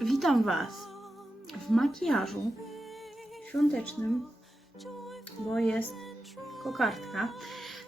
Witam Was w makijażu świątecznym, bo jest kokardka.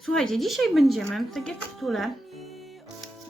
Słuchajcie, dzisiaj będziemy, tak jak w Tule,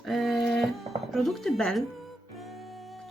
e, produkty Bell,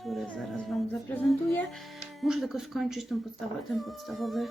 które zaraz Wam zaprezentuję. Muszę tylko skończyć tą podstawę, ten podstawowy,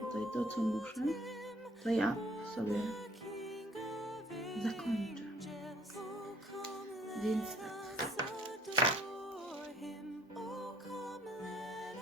tutaj to, co muszę, to ja sobie zakończę. Więc tak.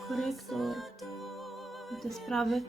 Korektor i te sprawy.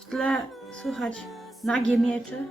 W tle słychać nagie miecze.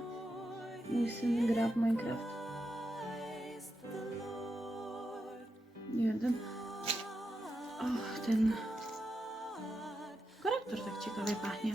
Mój syn gra w Minecraft. Nie wiem, ten... Och, ten... Korektor tak ciekawie pachnie.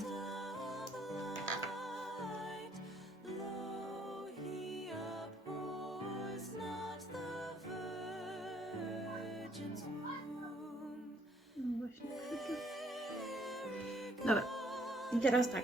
Teraz tak.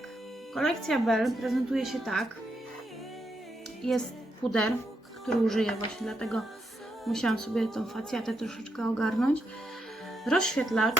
Kolekcja Bell prezentuje się tak. Jest puder, który użyję właśnie, dlatego musiałam sobie tą facjatę troszeczkę ogarnąć. Rozświetlacz,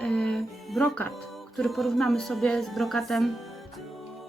yy, brokat, który porównamy sobie z brokatem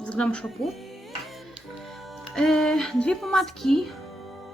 z Glam Shopu. Yy, dwie pomadki,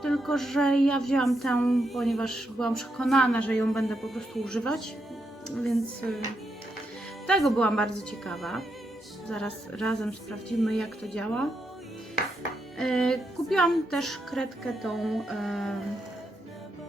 tylko że ja wzięłam tę, ponieważ byłam przekonana, że ją będę po prostu używać, więc yy, tego byłam bardzo ciekawa. Zaraz razem sprawdzimy, jak to działa. E, Kupiłam też kredkę tą e,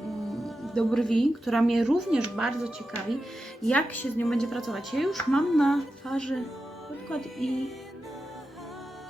mm, do brwi, która mnie również bardzo ciekawi, jak się z nią będzie pracować. Ja już mam na twarzy podkład i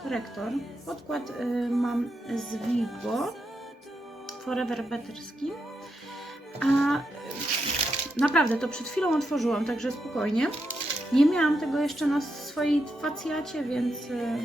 korektor. Podkład e, mam z Vivo Forever Better Skin. A naprawdę to przed chwilą otworzyłam, także spokojnie. Nie miałam tego jeszcze na swojej facjacie, więc e,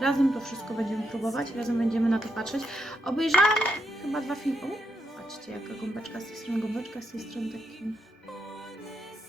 razem to wszystko będziemy próbować, razem będziemy na to patrzeć. Obejrzałam chyba dwa filmy. O, patrzcie, jaka gąbeczka z tej strony, gąbeczka z tej strony, taki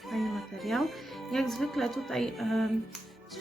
fajny materiał. Jak zwykle tutaj em,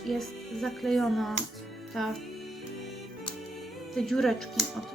jest zaklejona ta, te dziureczki od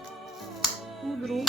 pudru.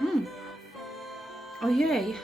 Mm. Ojej,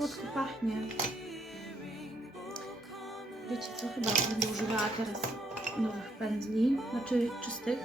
słodko pachnie. Wiecie co, chyba będę używała teraz nowych pędzli, znaczy czystych,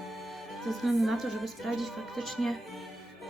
ze względu na to, żeby sprawdzić faktycznie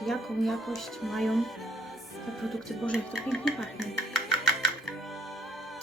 jaką jakość mają te produkty. Boże, jak to pięknie pachnie.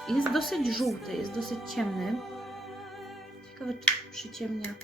Jest dosyć żółty, jest dosyć ciemny. Ciekawe, czy przyciemnia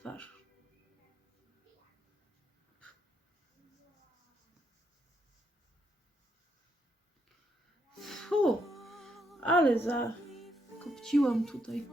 twarz. Ale zakopciłam tutaj.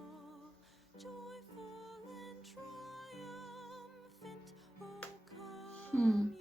Hmm.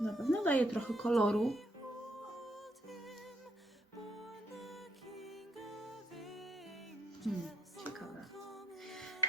Na pewno daje trochę koloru. Hmm, ciekawe.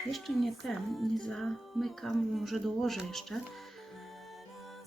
Jeszcze nie ten, nie zamykam, może dołożę jeszcze.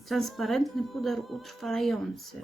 Transparentny puder utrwalający.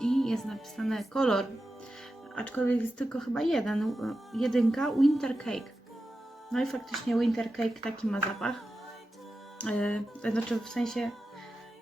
I jest napisane kolor, aczkolwiek jest tylko chyba jeden, jedynka Winter Cake. No i faktycznie Winter Cake taki ma zapach. Yy, znaczy w sensie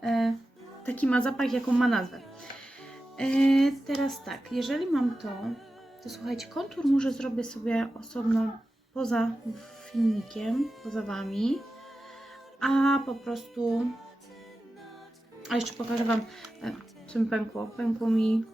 yy, taki ma zapach, jaką ma nazwę. Yy, teraz tak, jeżeli mam to, to słuchajcie, kontur może zrobię sobie osobno poza filmikiem, poza Wami, a po prostu, a jeszcze pokażę Wam, e, co mi pękło. Pękło mi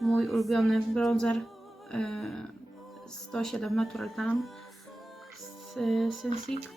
mój ulubiony bronzer e, 107 Natural Tan z e, Sensic.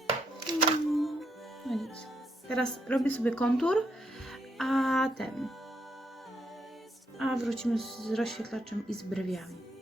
No nic. Teraz robię sobie kontur, a ten, a wrócimy z rozświetlaczem i z brwiami.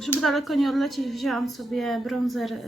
Żeby daleko nie odlecieć, wzięłam sobie bronzer e,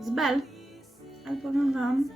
z Bell, ale powiem Wam,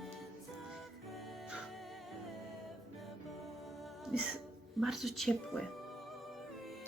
jest bardzo ciepły.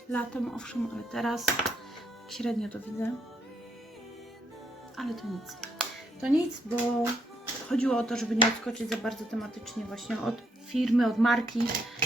Latem owszem, ale teraz tak średnio to widzę. Ale to nic. To nic, bo chodziło o to, żeby nie odskoczyć za bardzo tematycznie właśnie od firmy, od marki, e,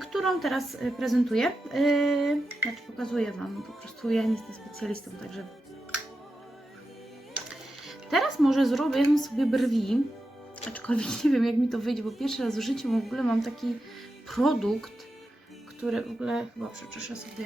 którą teraz e, prezentuję. E, Znaczy pokazuję Wam, po prostu ja nie jestem specjalistą, także Teraz może zrobię sobie brwi, aczkolwiek nie wiem jak mi to wyjdzie, bo pierwszy raz w życiu w ogóle mam taki produkt, który w ogóle chyba przeczeszę sobie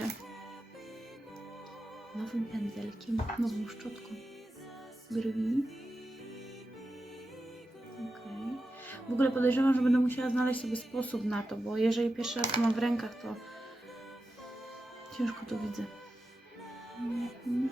nowym pędzelkiem, nową szczotką brwi. Okej. W ogóle podejrzewam, że będę musiała znaleźć sobie sposób na to, bo jeżeli pierwszy raz to mam w rękach, to ciężko to widzę. Mhm.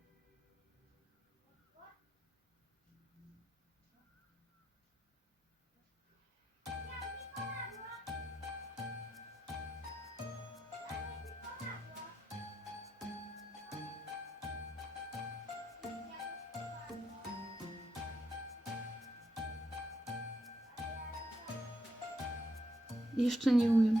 Jeszcze nie umiem.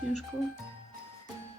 Ciężko.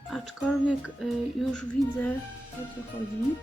Aczkolwiek y, już widzę o co chodzi.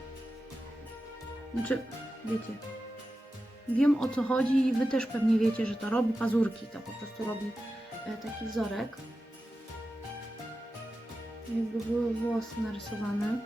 Znaczy, wiecie. Wiem o co chodzi i wy też pewnie wiecie, że to robi pazurki. To po prostu robi e, taki wzorek. Jakby były włosy narysowane.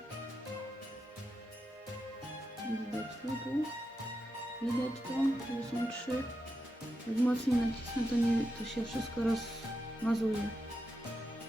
Widać to tu. Widać to, że są trzy. Jak mocniej nacisnę, to, nie, to się wszystko rozmazuje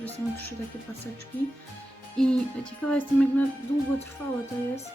że są trzy takie paseczki. I ciekawa jestem, jak na długo trwałe to jest,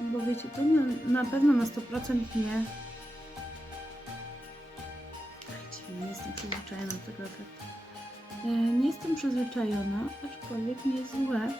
bo wiecie, to nie, na pewno na 100% nie. Wiecie, nie jestem przyzwyczajona do tego efektu. E, Nie jestem przyzwyczajona, aczkolwiek nie złe.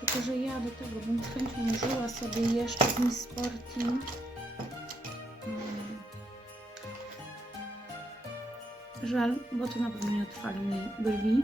Tylko, że ja do tego bym z chęcią użyła sobie jeszcze z Miss Żal, bo to na pewno nie otwali mi brwi.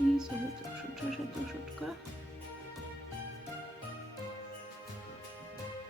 I sobie to przeczeszę troszeczkę.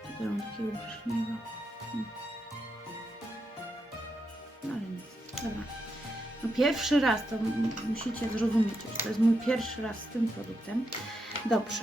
Tutaj mam takiego breszniewa. Hmm. No ale nic. Dobra. No pierwszy raz, to musicie zrozumieć, że to jest mój pierwszy raz z tym produktem. Dobrze.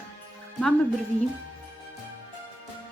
Mamy brwi.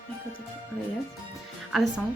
Jaka to jest? Ale są.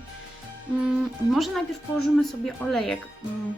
Mm, może najpierw położymy sobie olejek. Mm.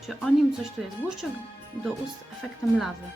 Czy o nim coś tu jest? Błyszczyk do ust efektem lawy.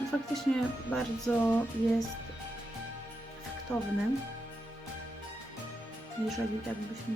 No faktycznie bardzo jest efektowny. Jeżeli tak byśmy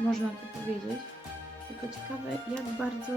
można to powiedzieć. Tylko ciekawe jak bardzo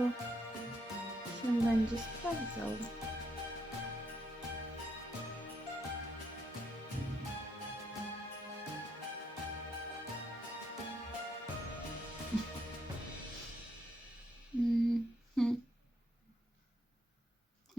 się będzie sprawdzał.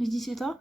Widzicie to?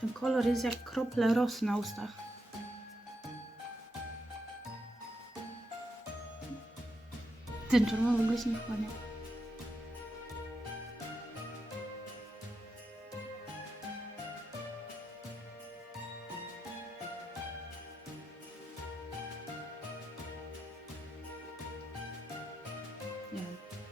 Ten kolor jest jak krople rosy na ustach. Ten czerwony w ogóle się nie wchłania.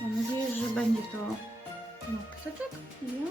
Mam nadzieję, że będzie to no. Nie?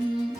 Mm.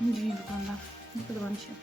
Dziwnie wygląda. Nie podoba mi się.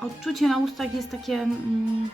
Odczucie na ustach jest takie mm,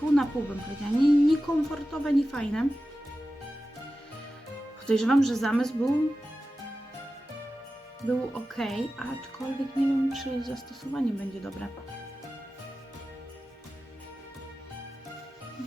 pół na pół bym powiedziała. Nie, nie komfortowe, nie fajne. Podejrzewam, że zamysł był był ok, aczkolwiek nie wiem, czy zastosowanie będzie dobre.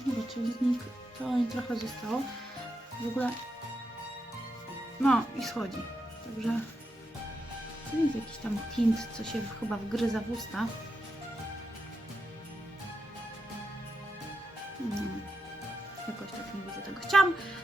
Zobaczcie, z nich to trochę zostało. W ogóle. No i schodzi. Także. To jest jakiś tam tint, co się chyba wgryza w usta.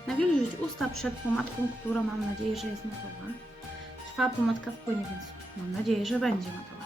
Nawilżyć usta przed pomadką, która mam nadzieję, że jest matowa. Trwa pomadka w płynie, więc mam nadzieję, że będzie matowa.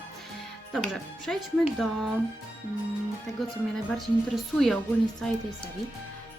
Dobrze, przejdźmy do mm, tego, co mnie najbardziej interesuje ogólnie z całej tej serii,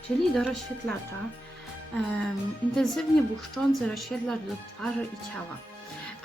czyli do rozświetlacza. Em, intensywnie błyszczący rozświetlacz do twarzy i ciała.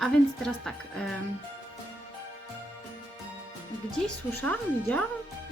A więc teraz tak. em, gdzieś słyszałam, widziałam,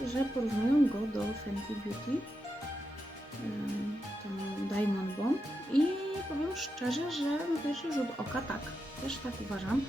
że porównują go do Fenty Beauty. Diamond Bomb. I powiem szczerze, że na pierwszy rzut oka tak. Też tak uważam.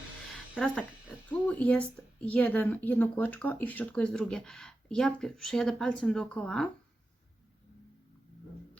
Teraz tak, tu jest jeden, jedno kółeczko i w środku jest drugie. Ja przejadę palcem dookoła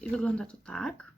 i wygląda to tak.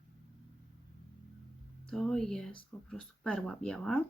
To jest po prostu perła biała.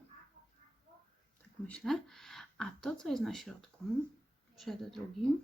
Tak myślę. A to, co jest na środku, przejadę drugim.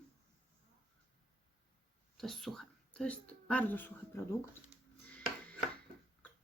To jest suche. To jest bardzo suchy produkt,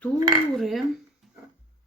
który.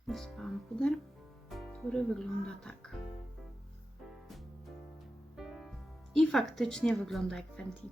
Wysypałam puder który wygląda tak. I faktycznie wygląda jak Fenty.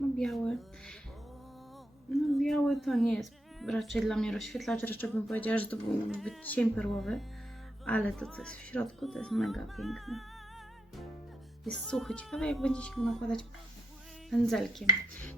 No biały. No biały to nie jest raczej dla mnie rozświetlacz, raczej bym powiedziała, że to był zbyt cień perłowy, ale to co jest w środku to jest mega piękne. Jest suchy. Ciekawe jak będzie się go nakładać pędzelkiem.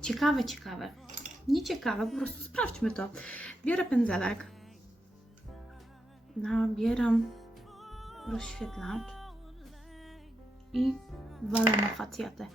Ciekawe, ciekawe. Nie ciekawe, po prostu sprawdźmy to. Biorę pędzelek nabieram rozświetlacz i walę na facjatę.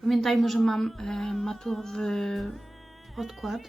Pamiętajmy, że mam e, matowy podkład.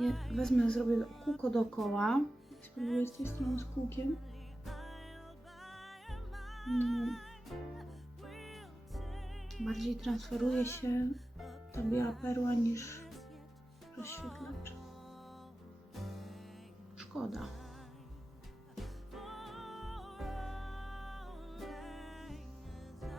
Nie, wezmę, zrobię kółko dookoła. Spróbuję z tej strony z kółkiem. Mm. Bardziej transferuje się ta biała perła niż rozświetlacz. Szkoda.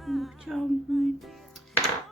No, chciałabym...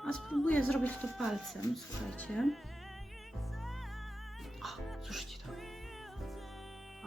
A spróbuję zrobić to palcem, słuchajcie.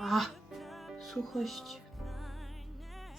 A, suchość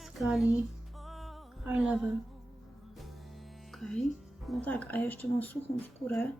skali high level. Ok, no tak, a jeszcze mam suchą skórę,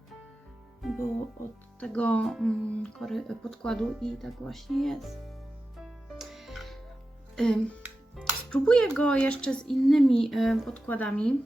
bo od tego mm, kory, podkładu i tak właśnie jest. Ym, spróbuję go jeszcze z innymi y, podkładami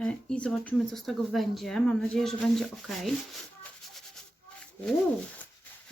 y, i zobaczymy, co z tego będzie. Mam nadzieję, że będzie ok. Uuu,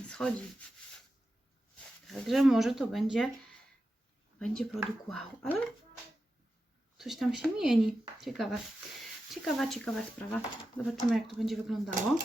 schodzi. Także może to będzie, będzie produkt wow, ale coś tam się mieni. Ciekawe. Ciekawa, ciekawa sprawa. Zobaczymy, jak to będzie wyglądało.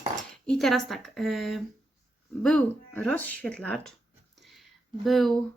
I teraz tak. y, był rozświetlacz, był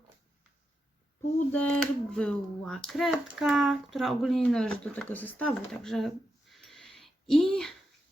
puder, była kredka, która ogólnie nie należy do tego zestawu, także i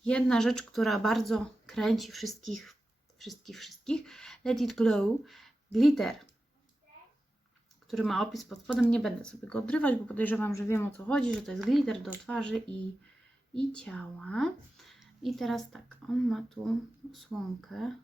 jedna rzecz, która bardzo kręci wszystkich, wszystkich, wszystkich, Let It Glow, glitter, który ma opis pod spodem. Nie będę sobie go odrywać, bo podejrzewam, że wiem o co chodzi, że to jest glitter do twarzy i, i ciała. I teraz tak, on ma tu słonkę.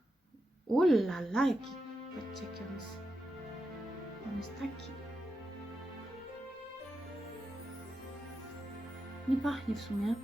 Ulala, jaki, patrzcie jaki on jest, on jest taki. Nie pachnie w sumie.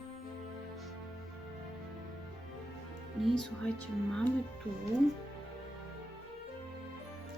I słuchajcie, mamy tu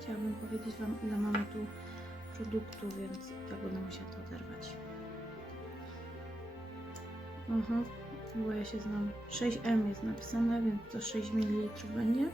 Chciałabym powiedzieć Wam, ile mamy tu produktu, więc tak będę musiała to oderwać. Aha, bo ja się znam. 6M jest napisane, więc to 6 ml będzie.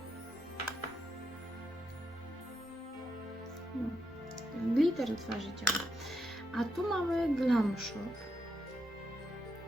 No, ten glitter twarzy ciała. A tu mamy Glam Shop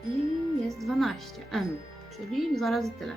i jest 12M, czyli dwa razy tyle.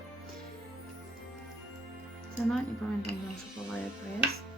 Cena, nie pamiętam Glam Shopowa jaka jest.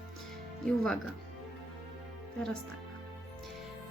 I uwaga, teraz tak.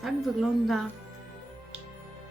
Tak wygląda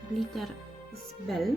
glitter z Bell.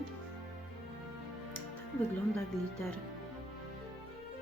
wygląda glitter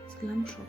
z Glam Shop,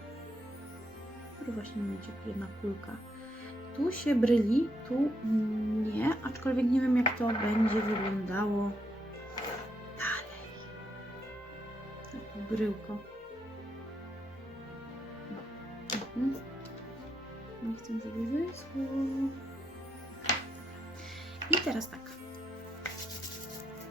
który właśnie będzie jedna kulka. Tu się bryli, tu nie, aczkolwiek nie wiem jak to będzie wyglądało dalej. Takie bryłko. Mhm. Nie chcę, żeby wyschło. I teraz tak.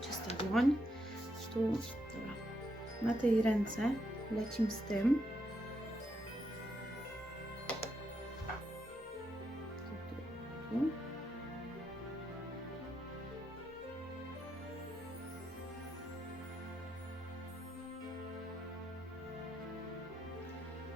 Czysta dłoń. Tu, dobra. Na tej ręce lecim z tym.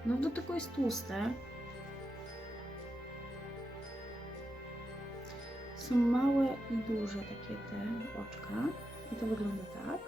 No do tego jest tłuste. Są małe i duże takie te oczka. I to wygląda tak.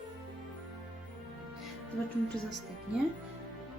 Zobaczymy, czy zastygnie.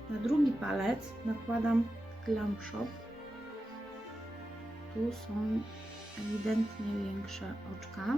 Na drugi palec nakładam Glam Shop. Tu są ewidentnie większe oczka.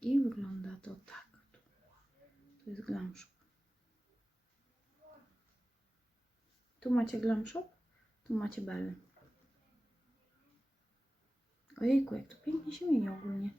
I wygląda to tak. Tu jest Glam Shop. Tu macie Glam Shop, tu macie Bell. Ojejku, jak to pięknie się mieni ogólnie.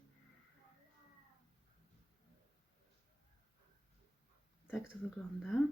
Tak to wygląda.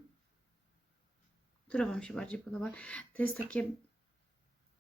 Które Wam się bardziej podoba? To jest takie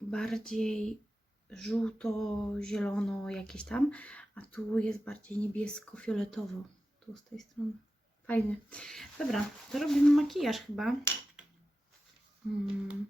bardziej żółto-zielono jakieś tam, a tu jest bardziej niebiesko-fioletowo. Tu z tej strony. Fajny. Dobra, to robimy makijaż chyba. Hmm.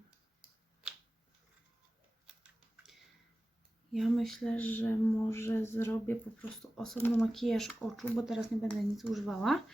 Ja myślę, że może zrobię po prostu osobno makijaż oczu, bo teraz nie będę nic używała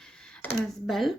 e, z Bell.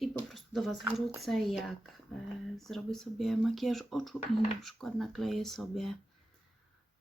I po prostu do Was wrócę, jak e, zrobię sobie makijaż oczu i na przykład nakleję sobie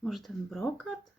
może ten brokat.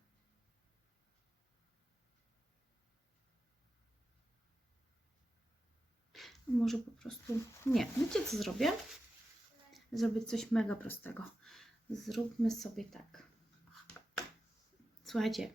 Może po prostu... Nie, wiecie co zrobię? Zrobię coś mega prostego. Zróbmy sobie tak. Słuchajcie,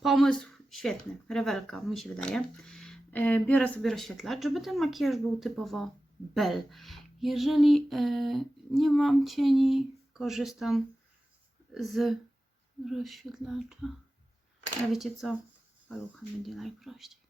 pomysł świetny, rewelka, mi się wydaje. E, Biorę sobie rozświetlacz, żeby ten makijaż był typowo bel. Jeżeli e, nie mam cieni, korzystam z rozświetlacza. A wiecie co? Paluchem będzie najprościej.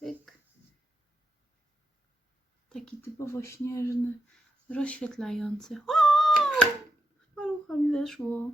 Pyk. Taki typowo śnieżny, rozświetlający. O! Palucha mi weszło.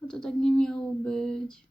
No to tak nie miało być.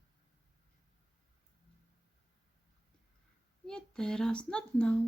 Nie teraz, na dno.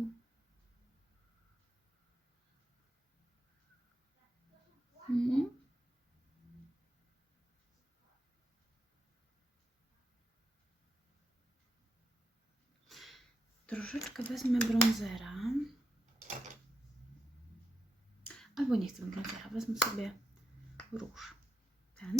Mhm. Troszeczkę wezmę bronzera. Albo nie chcę bronzera, wezmę sobie róż. Ten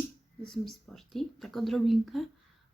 z Miss Sporty, tak odrobinkę.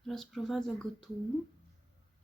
Rozprowadzę go tu,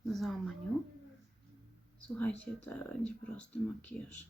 na załamaniu. Słuchajcie, to będzie prosty makijaż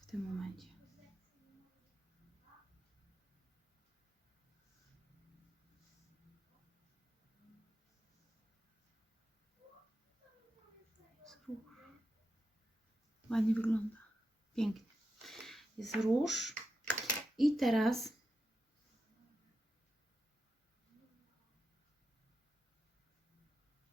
w tym momencie. Róż. Ładnie wygląda. Pięknie. Jest róż. I teraz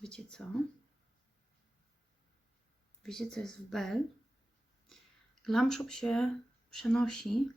Wiecie co? Wiecie co jest w Bell? Glam Shop się przenosi,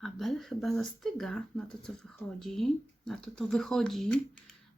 a Bell chyba zastyga na to, co wychodzi. Na to, to wychodzi,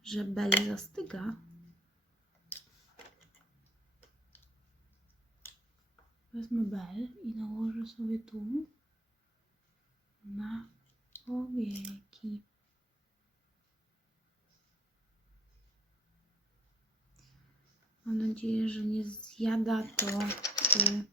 że Bell zastyga. Wezmę Bell i nałożę sobie tu na powieki. Mam nadzieję, że nie zjada to y,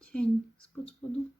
cień spod spodu.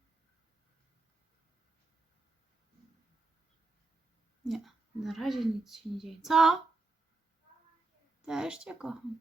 Nie, na razie nic się nie dzieje. Co? Też Cię kocham.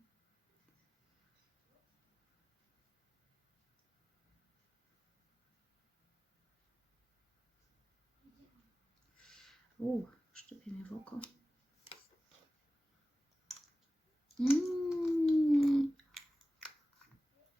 Uuu, szczepienie w oko. Mm.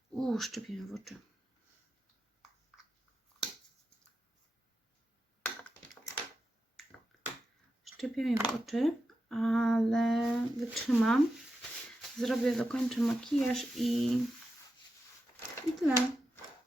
Uuu, szczepienie w oczy. Szczepienie w oczy, ale wytrzymam. Zrobię, dokończę makijaż i i tyle.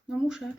No muszę.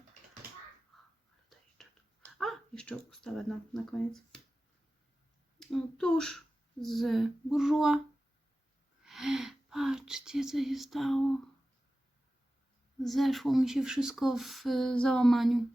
A, jeszcze usta będą na koniec. No, tuż z burżuła. Patrzcie, co się stało. Zeszło mi się wszystko w y, załamaniu.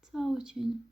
Cały cień.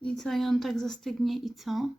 I co, i on tak zastygnie i co?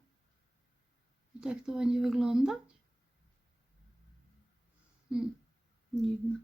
I tak to będzie wyglądać? Hmm, dziwne.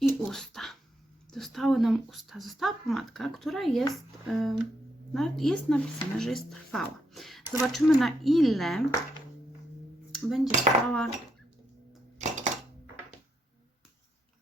I usta. Zostały nam usta. Została pomadka, która jest, e, jest napisane, że jest trwała. Zobaczymy na ile będzie trwała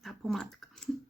ta pomadka.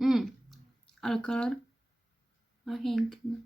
Mm, ale kolor no piękny.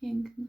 Piękny.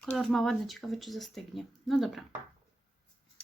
Kolor ma ładny, ciekawe czy zastygnie. No dobra.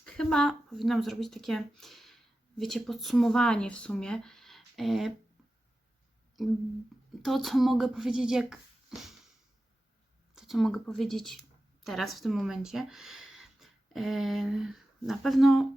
Chyba powinnam zrobić takie, wiecie, podsumowanie w sumie. E, To, co mogę powiedzieć, jak. To, co mogę powiedzieć teraz, w tym momencie. E, Na pewno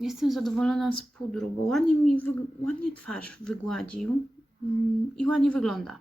jestem zadowolona z pudru, bo ładnie mi ładnie twarz wygładził mm, i ładnie wygląda.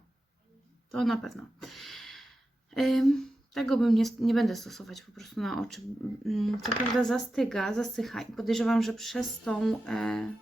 To na pewno. Tego bym nie, nie będę stosować po prostu na oczy. Mm, Co prawda zastyga, zasycha i podejrzewam, że przez tą e,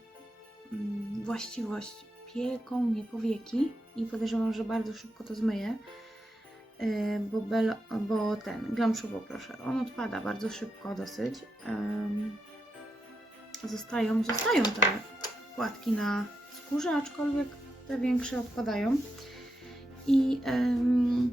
mm, właściwość pieką mnie powieki i podejrzewam, że bardzo szybko to zmyję, e, bo, bel, bo ten Glam Shop, proszę, on odpada bardzo szybko dosyć. Em, zostają, zostają te płatki na skórze, aczkolwiek te większe odpadają. I em,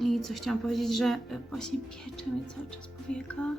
i co chciałam powiedzieć, że e, właśnie piecze mnie cały czas powieka.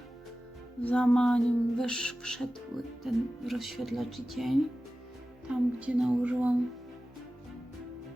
W załamaniu wysz, wszedł ten rozświetlacz i cień. Tam, gdzie nałożyłam.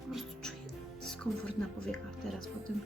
Po prostu czuję dyskomfort na powiekach teraz po tym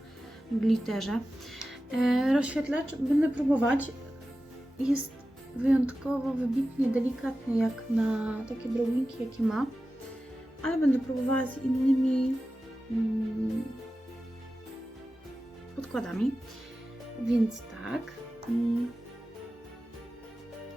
glitterze. E, rozświetlacz będę próbować. Jest wyjątkowo, wybitnie delikatny jak na takie drobinki, jakie ma. Ale będę próbowała z innymi mm, podkładami. Więc tak. Mm.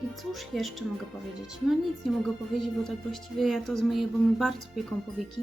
I cóż jeszcze mogę powiedzieć? No nic nie mogę powiedzieć, bo tak właściwie ja to zmyję, bo mi bardzo pieką powieki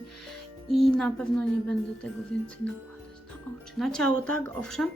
i na pewno nie będę tego więcej nakładać na oczy. Na ciało tak, owszem.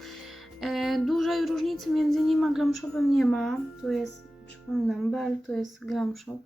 E, dużej różnicy między nim a Glam Shopem nie ma. Tu jest, przypominam, Bell, tu jest Glam Shop.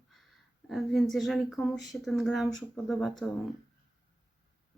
E, więc jeżeli komuś się ten Glam Shop podoba, to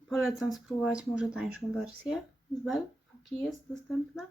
polecam spróbować może tańszą wersję z Bell, jest dostępna.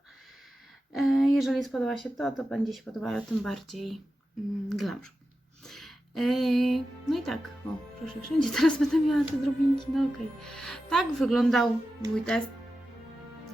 E, Jeżeli spodoba się to, to będzie się podobało tym bardziej mm, Glam Shop. E, No i tak, o proszę, wszędzie teraz będę miała te drobinki, no okej. Tak wyglądał mój test,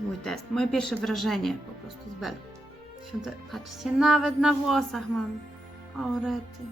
mój test, moje pierwsze wrażenie po prostu z. Świąte... Patrzcie, nawet na włosach mam. O, rety.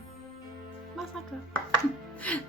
Masakra.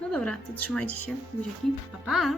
No dobra, to trzymajcie się, buziaki. Pa, pa!